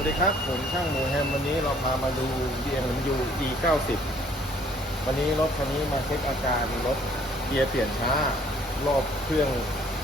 วัสดีครับ ผมช่างหมูแฮมวันนี้เราพามาดู BMW E90 วันนี้รถคันนี้มาเช็คอาการรถเกียร์เปลี่ยนช้า รอบเครื่อง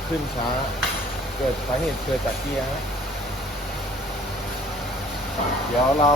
ขึ้นช้า เกิดสาเหตุเกิดจากเกียร์ฮะเดี๋ยวเรา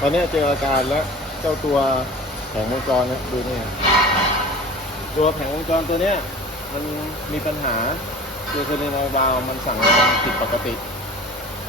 ตอนนี้เจออาการแล้วเจ้าตัวแผงวงจรนะดูนี่ตัวแผงวงจรตัวเนี้ยมันมีปัญหาคือคือในโมบายมันสั่งงานผิดปกติ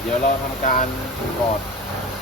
เดี๋ยวเราทำการกอด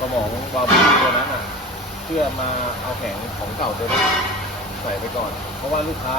สมองวาล์วตัวนั้นอะ เพื่อมาเอาแผงของเก่าตัวนี้ใส่ไปก่อน เพราะว่าลูกค้า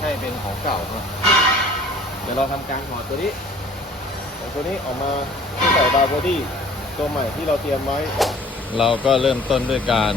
ให้เป็นของเก่าครับเดี๋ยวเราทำการถอดตัวนี้ของตัวนี้ออกมาใส่บาร์บอดี้ตัวใหม่ที่เราเตรียมไว้ เราก็เริ่มต้นด้วยการ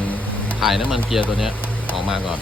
ถ่ายน้ำมันเกียร์ตัวนี้ออกมาก่อน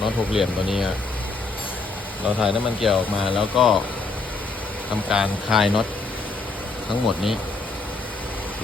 น็อตหกเหลี่ยมตัวนี้ครับเราถ่ายน้ำมันเกียร์ออกมาแล้วก็ทำการคลายน็อต ทั้งหมดนี้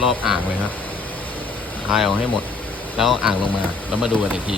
รอบอ่างเลยครับคลายออกให้หมด แล้วอ่างลงมา แล้วมาดูกันอีกที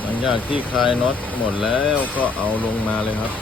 หลังจากที่คลายน็อตหมดแล้วก็เอาลงมาเลยครับ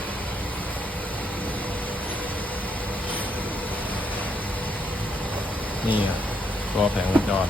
นี่อะตัวแผงวงจร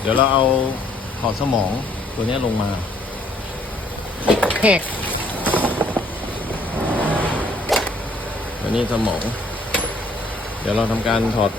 เดี๋ยวเราเอาถอดสมองตัวนี้ลงมาแขก ตัวนี้สมอง เดี๋ยวเราทำการถอด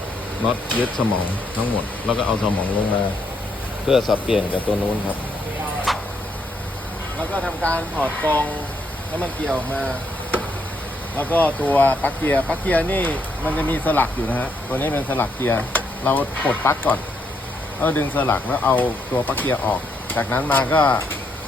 น็อตยึดสมองทั้งหมด แล้วก็เอาสมองลงมา เพื่อสับเปลี่ยนกับตัวนู้นครับ แล้วก็ทำการถอดกรองให้มันเกี่ยวออกมา แล้วก็ตัวปลั๊กเกียร์ปลั๊กเกียร์นี่มันจะมีสลักอยู่นะฮะตัวนี้เป็นสลักเกียร์เราปลดปลั๊กก่อนแล้วดึงสลักแล้วเอาตัวปลั๊กเกียร์ออก จากนั้นมาก็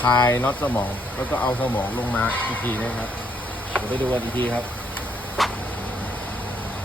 คลายน็อตสมอง แล้วก็เอาสมองลงมาอีกทีนะครับเดี๋ยวไปดูกันอีกทีครับ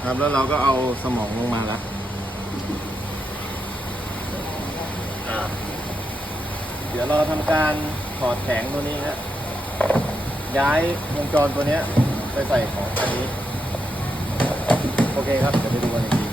ครับแล้วเราก็เอาสมองลงมาแล้วอ่าเดี๋ยวเราทำการถอดแผงตัวนี้ฮะย้ายวงจรตัวเนี้ยไปใส่ของอันนี้ โอเคครับ เดี๋ยวไปดูกันอีกที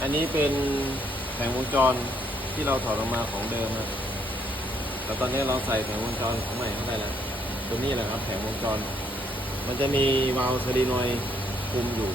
อันนี้เป็นแผ งวงจรที่เราถอดออกมาของเดิมนะแล้วตอนนี้เราใส่แผงวงจรของใหม่เข้าไปแล้วตัวนี้แหละครับแผงวงจร มันจะมีวาล์วโซลีนอยด์คุมอยู่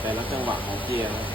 แต่ละจังหวะของเกียร์นะ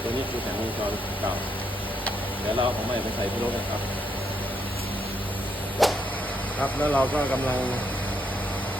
ตัวนี้คือแผงวงจรเก่าเดี๋ยวเราเอาของใหม่ไปใส่ที่รถนะครับ ครับแล้วเราก็กำลัง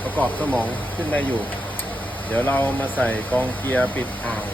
ประกอบสมองขึ้นได้อยู่ เดี๋ยวเรามาใส่กองเกียร์ปิดอ่าง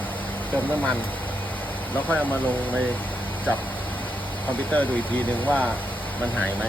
เติมน้ำมัน แล้วค่อยเอามาลงในจับคอมพิวเตอร์ดูอีกทีหนึ่งว่ามันหายไหม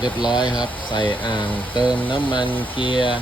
เรียบร้อยครับ ใส่อ่างเติมน้ำมันเกียร์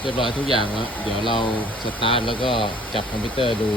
เรียบร้อยทุกอย่างแล้ว เดี๋ยวเราสตาร์ทแล้วก็จับคอมพิวเตอร์ดู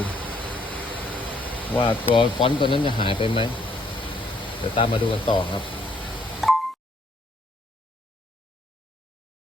ว่าตัวฟอนต์ตัวนั้นจะหายไปไหมเดี๋ยวตามมาดูกันต่อครับ